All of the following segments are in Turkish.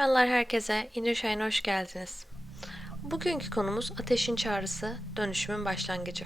Merhabalar herkese, İnuşay'ına hoş geldiniz. Bugünkü konumuz ateşin çağrısı, dönüşümün başlangıcı.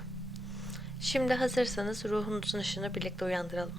Şimdi hazırsanız ruhunuzun ışığını birlikte uyandıralım.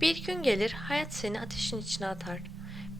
Bir gün gelir, hayat seni ateşin içine atar.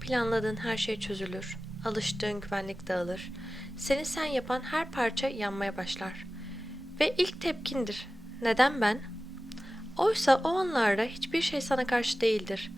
Planladığın her şey çözülür, alıştığın güvenlik dağılır. Seni sen yapan her parça yanmaya başlar. Ve ilk tepkindir. Neden ben? Oysa o anlarda hiçbir şey sana karşı değildir.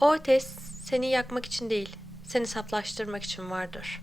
O ateş seni yakmak için değil, seni saplaştırmak için vardır.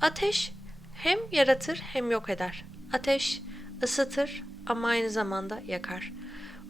Ateş hem yaratır hem yok eder. Ateş ısıtır ama aynı zamanda yakar.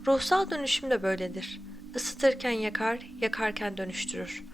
Ruhsal dönüşüm de böyledir. Isıtırken yakar, yakarken dönüştürür.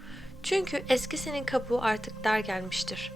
Çünkü eski senin kabuğu artık dar gelmiştir.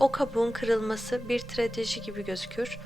O kabuğun kırılması bir trajedi gibi gözükür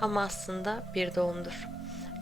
ama aslında bir doğumdur.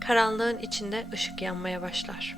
Karanlığın içinde ışık yanmaya başlar.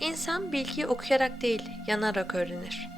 İnsan bilgiyi okuyarak değil, yanarak öğrenir.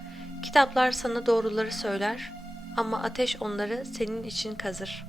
Kitaplar sana doğruları söyler ama ateş onları senin için kazır.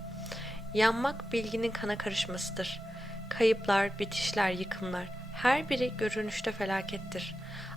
Yanmak bilginin kana karışmasıdır. Kayıplar, bitişler, yıkımlar her biri görünüşte felakettir.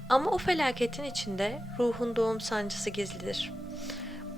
Ama o felaketin içinde ruhun doğum sancısı gizlidir.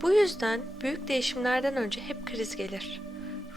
Bu yüzden büyük değişimlerden önce hep kriz gelir.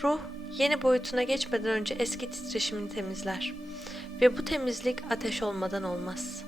Ruh yeni boyutuna geçmeden önce eski titreşimini temizler. Ve bu temizlik ateş olmadan olmaz.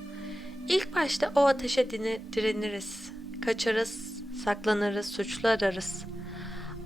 İlk başta o ateşe direniriz, kaçarız, saklanırız, suçlu ararız.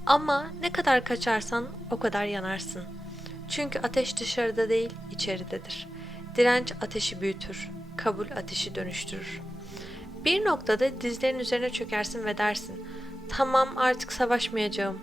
Ama ne kadar kaçarsan o kadar yanarsın. Çünkü ateş dışarıda değil, içeridedir. Direnç ateşi büyütür, kabul ateşi dönüştürür. Bir noktada dizlerin üzerine çökersin ve dersin, tamam artık savaşmayacağım.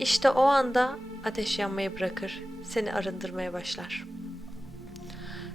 İşte o anda ateş yanmayı bırakır, seni arındırmaya başlar.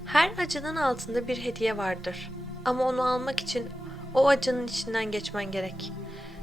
Her acının altında bir hediye vardır. Ama onu almak için o acının içinden geçmen gerek.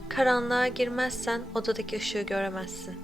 Karanlığa girmezsen odadaki ışığı göremezsin.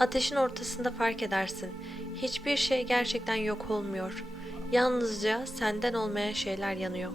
Ateşin ortasında fark edersin. Hiçbir şey gerçekten yok olmuyor. Yalnızca senden olmayan şeyler yanıyor.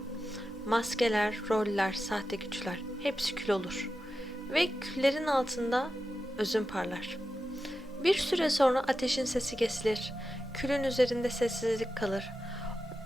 Maskeler, roller, sahte güçler hepsi kül olur. Ve küllerin altında özün parlar. Bir süre sonra ateşin sesi kesilir. Külün üzerinde sessizlik kalır.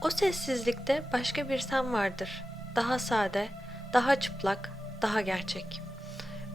O sessizlikte başka bir sen vardır. Daha sade, daha çıplak, daha gerçek.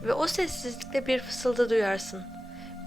Ve o sessizlikte bir fısıldı duyarsın.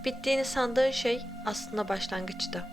Bittiğini sandığın şey aslında başlangıçtı.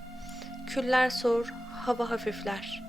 Küller soğur, hava hafifler.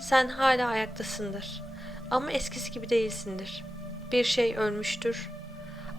Sen hala ayaktasındır. Ama eskisi gibi değilsindir. Bir şey ölmüştür.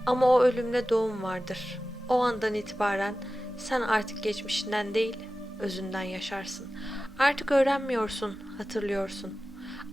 Ama o ölümle doğum vardır. O andan itibaren sen artık geçmişinden değil, özünden yaşarsın. Artık öğrenmiyorsun, hatırlıyorsun.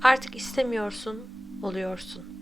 Artık istemiyorsun, oluyorsun.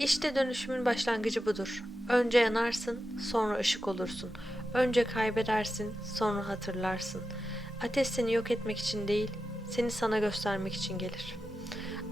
İşte dönüşümün başlangıcı budur. Önce yanarsın, sonra ışık olursun. Önce kaybedersin, sonra hatırlarsın. Ateş seni yok etmek için değil, seni sana göstermek için gelir.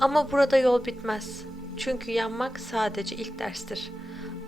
Ama burada yol bitmez. Çünkü yanmak sadece ilk derstir.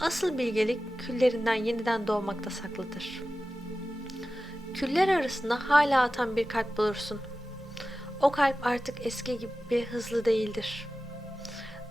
Asıl bilgelik küllerinden yeniden doğmakta saklıdır. Küller arasında hala atan bir kalp bulursun. O kalp artık eski gibi hızlı değildir.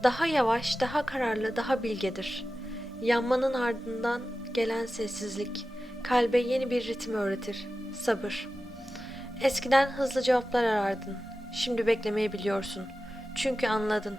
Daha yavaş, daha kararlı, daha bilgedir. Yanmanın ardından gelen sessizlik kalbe yeni bir ritim öğretir. Sabır. Eskiden hızlı cevaplar arardın. Şimdi beklemeyi biliyorsun. Çünkü anladın.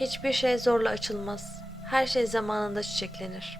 Hiçbir şey zorla açılmaz. Her şey zamanında çiçeklenir.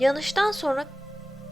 Yanıştan sonra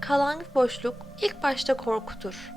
kalan boşluk ilk başta korkutur.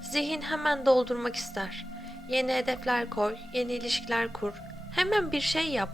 Zihin hemen doldurmak ister. Yeni hedefler koy, yeni ilişkiler kur. Hemen bir şey yap.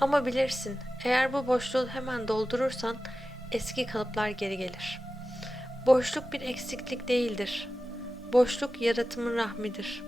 Ama bilirsin, eğer bu boşluğu hemen doldurursan eski kalıplar geri gelir. Boşluk bir eksiklik değildir. Boşluk yaratımın rahmidir.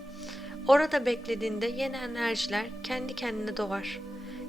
Orada beklediğinde yeni enerjiler kendi kendine doğar.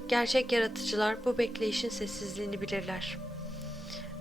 Gerçek yaratıcılar bu bekleyişin sessizliğini bilirler.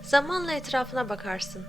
Zamanla etrafına bakarsın.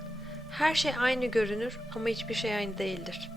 Her şey aynı görünür ama hiçbir şey aynı değildir.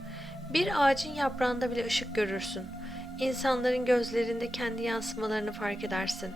Bir ağacın yaprağında bile ışık görürsün. İnsanların gözlerinde kendi yansımalarını fark edersin.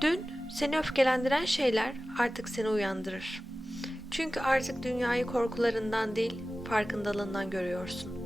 Dün seni öfkelendiren şeyler artık seni uyandırır. Çünkü artık dünyayı korkularından değil, farkındalığından görüyorsun.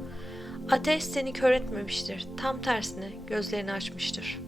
Ateş seni kör etmemiştir. Tam tersine gözlerini açmıştır.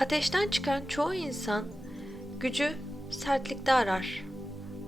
Ateşten çıkan çoğu insan gücü sertlikte arar.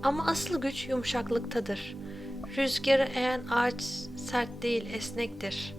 Ama asıl güç yumuşaklıktadır. Rüzgarı eğen ağaç sert değil, esnektir.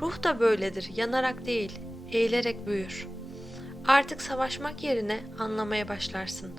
Ruh da böyledir, yanarak değil, eğilerek büyür. Artık savaşmak yerine anlamaya başlarsın.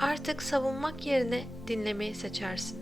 Artık savunmak yerine dinlemeyi seçersin.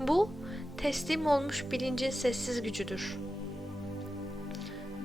Bu teslim olmuş bilincin sessiz gücüdür.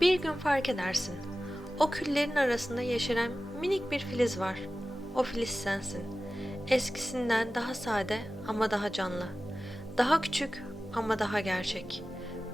Bir gün fark edersin. O küllerin arasında yeşeren minik bir filiz var. O filiz sensin. Eskisinden daha sade ama daha canlı. Daha küçük ama daha gerçek.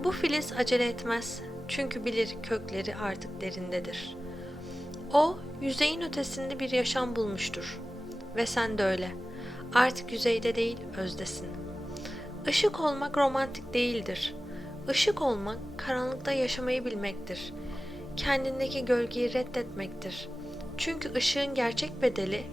Bu filiz acele etmez çünkü bilir kökleri artık derindedir. O yüzeyin ötesinde bir yaşam bulmuştur. Ve sen de öyle. Artık yüzeyde değil özdesin. Işık olmak romantik değildir. Işık olmak karanlıkta yaşamayı bilmektir. Kendindeki gölgeyi reddetmektir. Çünkü ışığın gerçek bedeli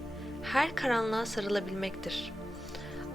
her karanlığa sarılabilmektir.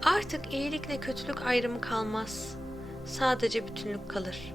Artık iyilikle kötülük ayrımı kalmaz. Sadece bütünlük kalır.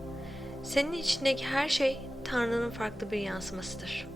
Senin içindeki her şey Tanrı'nın farklı bir yansımasıdır.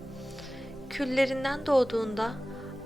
Küllerinden doğduğunda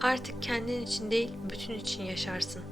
artık kendin için değil bütün için yaşarsın.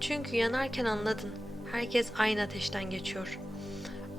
Çünkü yanarken anladın. Herkes aynı ateşten geçiyor.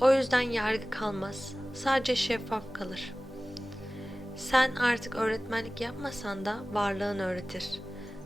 O yüzden yargı kalmaz. Sadece şeffaf kalır. Sen artık öğretmenlik yapmasan da varlığın öğretir.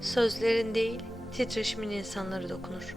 Sözlerin değil, titreşimin insanları dokunur.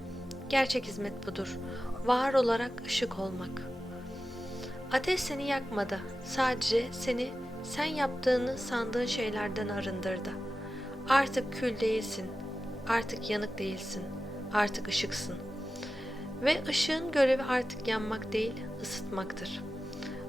Gerçek hizmet budur. Var olarak ışık olmak. Ateş seni yakmadı. Sadece seni sen yaptığını sandığın şeylerden arındırdı. Artık kül değilsin. Artık yanık değilsin. Artık ışıksın. Ve ışığın görevi artık yanmak değil, ısıtmaktır.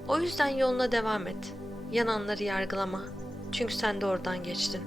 O yüzden yoluna devam et. Yananları yargılama. Çünkü sen de oradan geçtin.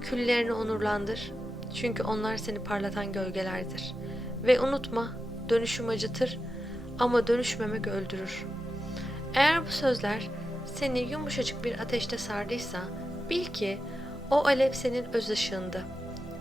Küllerini onurlandır. Çünkü onlar seni parlatan gölgelerdir. Ve unutma, dönüşüm acıtır ama dönüşmemek öldürür. Eğer bu sözler seni yumuşacık bir ateşte sardıysa, bil ki o alev senin öz ışığındı.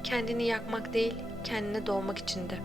Kendini yakmak değil, kendine doğmak içindi.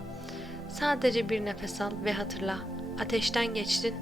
Sadece bir nefes al ve hatırla. Ateşten geçtin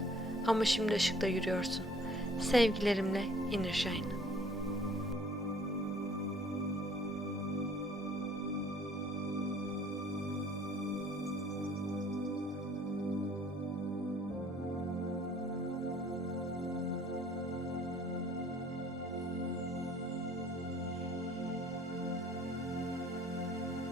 ama şimdi ışıkta yürüyorsun. Sevgilerimle Inner Shine.